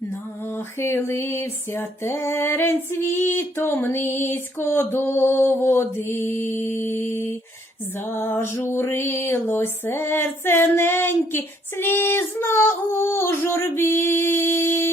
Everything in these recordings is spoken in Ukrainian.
Нахилився терен світом низько до води, зажурило серце неньки, слізно у журбі.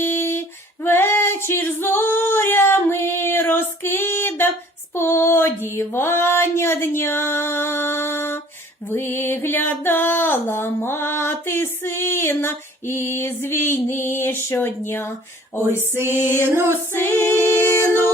Вечір зорями розкидав сподівання дня. Виглядала мати сина із війни щодня. Ой, сину, сину,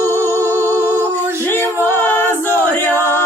жива зоря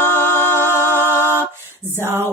за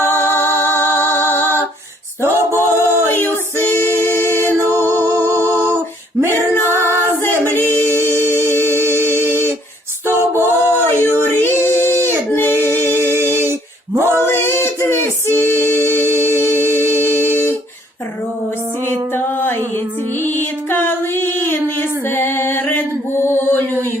розцвітає цвіт калини серед болю й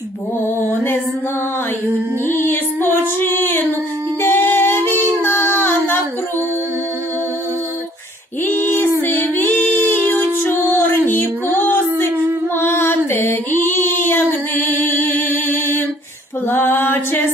бо не знають ні спочину, йде війна навкруг, і сивіють чорні коси матері, як дим, плаче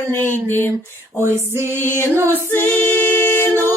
чорний дим. Ой, сину, сину,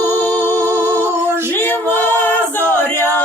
жива зоря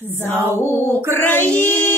за Україну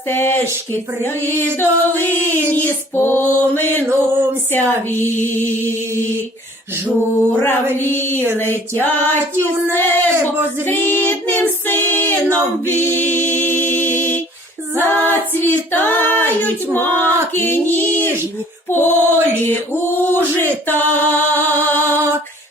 стежки при долині споминувся вік. Журавлі летять у небо з рідним сином бій. Зацвітають маки ніжні в полі у житах.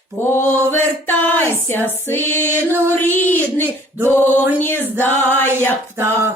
Повертайся, сину рідний, до гнізда, як птах.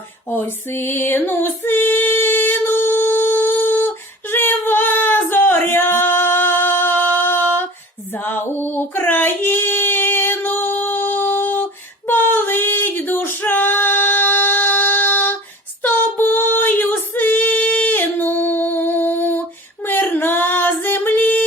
Україну болить душа. З тобою, сину, мир на землі,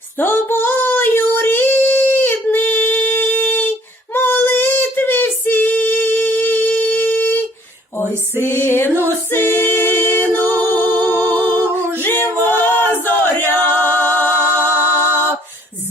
з тобою, рідний, молитви всі. Ой, сину, сину,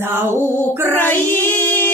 За Україну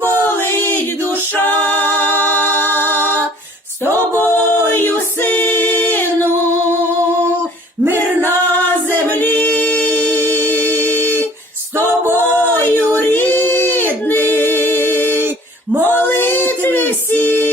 болить душа, з тобою, сину, мир на землі, з тобою рідний, молитви всі.